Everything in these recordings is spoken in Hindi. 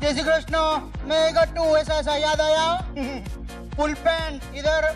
जय श्री कृष्ण। मैं गट्टू ऐसा ऐसा याद आया। फुल पैंट इधर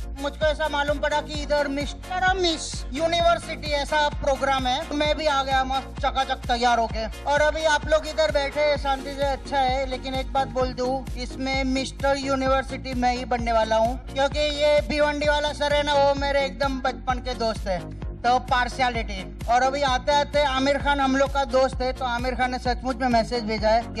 मुझको ऐसा मालूम पड़ा कि इधर मिस्टर मिस यूनिवर्सिटी ऐसा प्रोग्राम है। मैं भी आ गया, मस्त चकाचक तैयार होके। और अभी आप लोग इधर बैठे शांति से अच्छा है। लेकिन एक बात बोल दू, इसमें मिस्टर यूनिवर्सिटी मैं ही बनने वाला हूँ, क्योंकि ये भिवंडी वाला सर है ना, वो मेरे एकदम बचपन के दोस्त है। तो पार्शियलिटी और अभी आते आते आमिर खान हम लोग का दोस्त है तो आमिर खान ने सचमुच में मैसेज भेजा है कि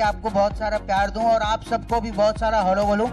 आपको बहुत सारा प्यार दूँ और आप सबको भी बहुत सारा हलो बोलूँ।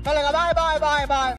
चलेगा बाय बाय बाय बाय